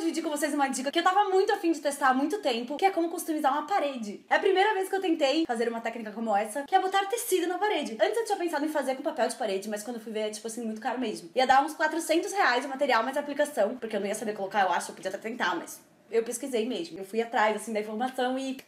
dividir com vocês uma dica que eu tava muito afim de testar há muito tempo, que é como customizar uma parede. É a primeira vez que eu tentei fazer uma técnica como essa, que é botar tecido na parede. Antes eu tinha pensado em fazer com papel de parede, mas quando eu fui ver, é tipo assim, muito caro mesmo. Ia dar uns 400 reais o material mais a aplicação, porque eu não ia saber colocar, eu acho, eu podia até tentar, mas eu pesquisei mesmo. Eu fui atrás, assim, da informação e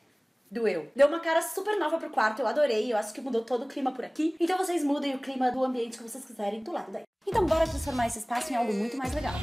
doeu. Deu uma cara super nova pro quarto, eu adorei, eu acho que mudou todo o clima por aqui. Então vocês mudem o clima do ambiente que vocês quiserem do lado daí. Então bora transformar esse espaço em algo muito mais legal.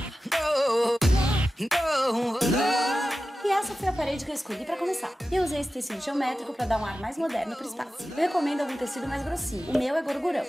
E essa foi a parede que eu escolhi pra começar. Eu usei esse tecido geométrico pra dar um ar mais moderno pro espaço. Eu recomendo algum tecido mais grossinho. O meu é gorgurão.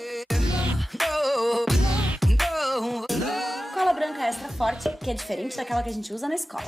Cola branca extra forte, que é diferente daquela que a gente usa na escola.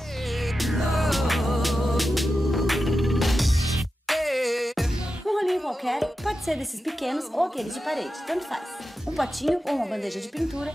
Qualquer, pode ser desses pequenos ou aqueles de parede, tanto faz. Um potinho ou uma bandeja de pintura.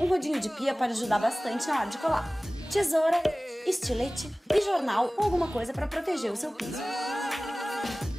Um rodinho de pia pode ajudar bastante na hora de colar. Tesoura, estilete e jornal ou alguma coisa para proteger o seu piso.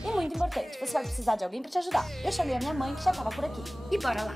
E muito importante, você vai precisar de alguém para te ajudar. Eu chamei a minha mãe que já estava por aqui. E bora lá!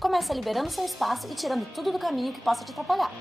Começa liberando seu espaço e tirando tudo do caminho que possa te atrapalhar.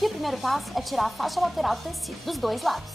E o primeiro passo é tirar a faixa lateral do tecido, dos dois lados.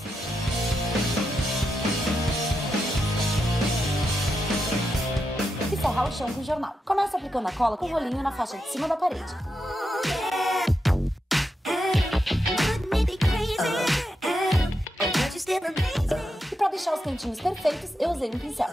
Forrar o chão com jornal. Começa aplicando a cola com o rolinho na faixa de cima da parede. E para deixar os cantinhos perfeitos, eu usei um pincel.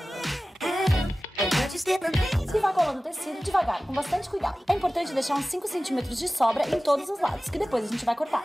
E vai colando o tecido devagar, com bastante cuidado. É importante deixar uns 5 centímetros de sobra em todos os lados, que depois a gente vai cortar.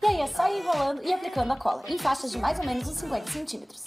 E aí é só ir enrolando e aplicando a cola, em faixas de mais ou menos uns 50 centímetros.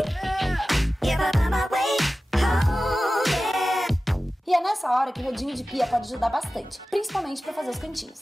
É nessa hora que o rodinho de pia pode ajudar bastante, principalmente para fazer os cantinhos.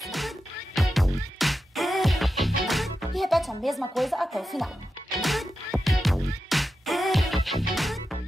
E repete a mesma coisa até o final.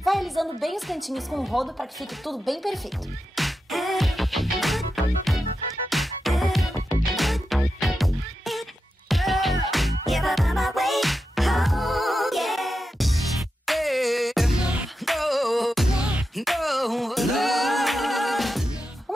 Vai alisando bem os cantinhos com o rodo para que fique tudo bem perfeito.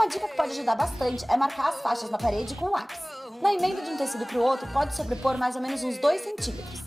Uma dica que pode ajudar bastante é marcar as faixas na parede com lápis. Na emenda de um tecido para o outro, pode sobrepor mais ou menos uns 2 centímetros.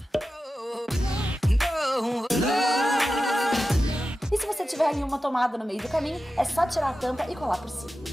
E se você tiver ali uma tomada no meio do caminho, é só tirar a tampa e colar por cima.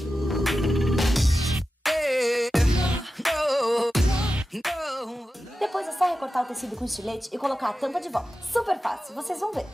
Depois é só recortar o tecido com estilete e colocar a tampa de volta. Super fácil, vocês vão ver.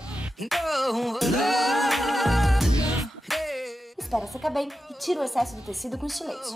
Espera secar bem e tira o excesso do tecido com estilete.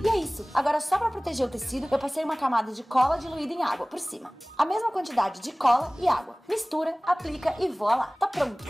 E é isso. Agora, só para proteger o tecido, eu passei uma camada de cola diluída em água por cima. A mesma quantidade de cola e água. Mistura, aplica e voa lá. Tá pronto.